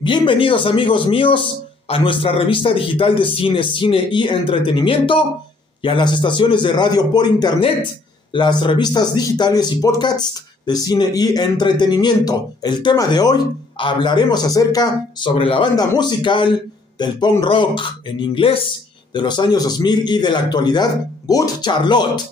Bienvenidos amigos míos a nuestra revista digital de cine, cine y entretenimiento y a las estaciones de radio por internet, las revistas digitales y podcasts de cine y entretenimiento. El tema de hoy hablaremos acerca sobre la banda musical del punk rock en inglés de los años 2000 y de la actualidad, Good Charlotte.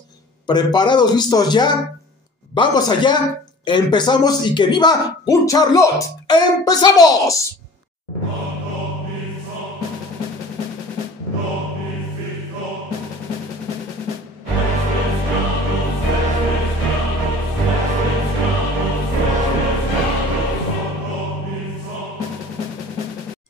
¿Preparados, listos ya? Vamos allá, empezamos y que viva Good Charlotte. ¡Empezamos!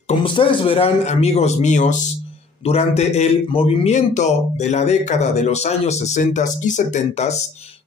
Como ustedes verán, amigos míos, durante el movimiento de la década de los años 60 y 70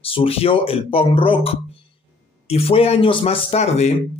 surgió el punk rock y fue años más tarde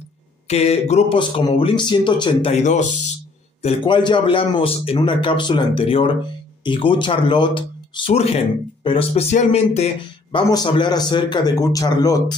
que grupos como Blink 182, del cual ya hablamos en una cápsula anterior, y Good Charlotte surgen, pero especialmente vamos a hablar acerca de Good Charlotte,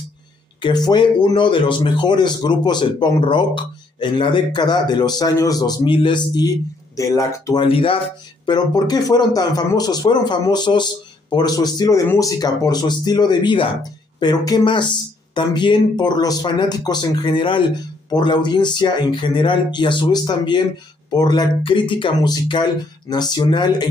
que fue uno de los mejores grupos del punk rock en la década de los años 2000 y de la actualidad. Pero ¿por qué fueron tan famosos? Fueron famosos por su estilo de música, por su estilo de vida. Pero ¿qué más? También por los fanáticos en general, por la audiencia en general y a su vez también por la crítica musical nacional e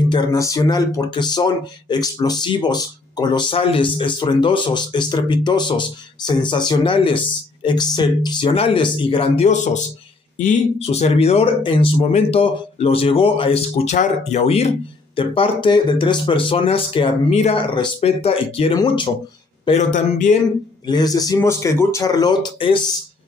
internacional, porque son explosivos, colosales, estruendosos, estrepitosos, sensacionales, excepcionales y grandiosos. Y su servidor en su momento los llegó a escuchar y a oír de parte de tres personas que admira, respeta y quiere mucho. Pero también les decimos que Good Charlotte es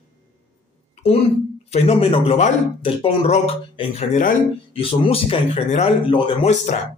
un fenómeno global del punk rock en general y su música en general lo demuestra,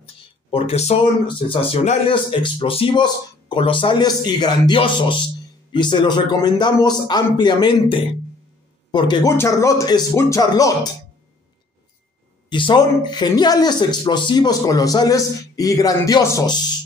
porque son sensacionales, explosivos, colosales y grandiosos, y se los recomendamos ampliamente, porque Good Charlotte es Good Charlotte. Y son geniales, explosivos, colosales y grandiosos.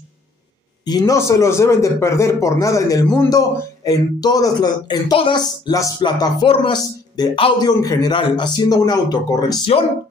Y no se los deben de perder por nada en el mundo, en todas las, en todas las plataformas de audio en general, haciendo una autocorrección.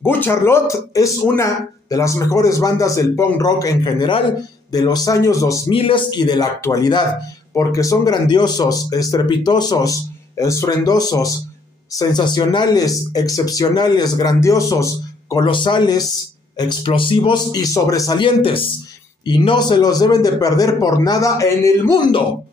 Good Charlotte es una de las mejores bandas del punk rock en general de los años 2000 y de la actualidad, porque son grandiosos, estrepitosos, estruendosos, sensacionales, excepcionales, grandiosos, colosales, explosivos y sobresalientes. Y no se los deben de perder por nada en el mundo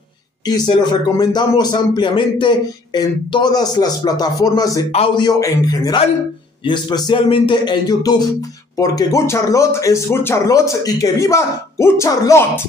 y se los recomendamos ampliamente en todas las plataformas de audio en general y especialmente en YouTube, porque Good Charlotte es Good Charlotte y que viva Good Charlotte.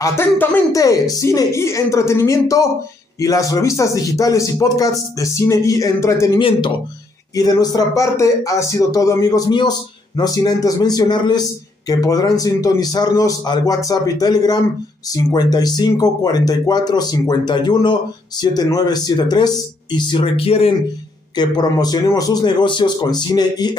Atentamente, cine y entretenimiento y las revistas digitales y podcasts de cine y entretenimiento. Y de nuestra parte ha sido todo amigos míos, no sin antes mencionarles que podrán sintonizarnos al WhatsApp y Telegram 55 44 51 7973 y si requieren que promocionemos sus negocios con cine y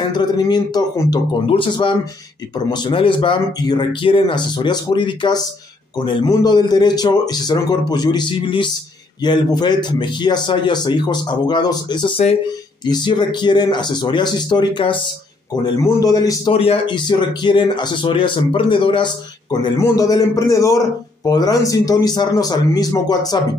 entretenimiento junto con Dulces BAM y Promocionales BAM y requieren asesorías jurídicas con el mundo del derecho y Cicerón Corpus Juris Civilis y el Buffet Mejía Sayas e Hijos Abogados SC y si requieren asesorías históricas con el mundo de la historia y si requieren asesorías emprendedoras con el mundo del emprendedor, podrán sintonizarnos al mismo WhatsApp y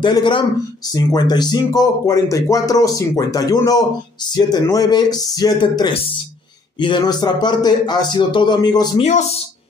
Telegram 55 44 51 7973. Y de nuestra parte ha sido todo amigos míos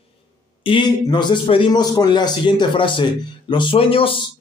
y nos despedimos con la siguiente frase, los sueños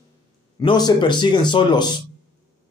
no se persiguen solos,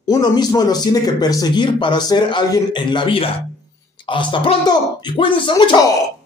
uno mismo los tiene que perseguir para ser alguien en la vida. Hasta pronto y cuídense mucho.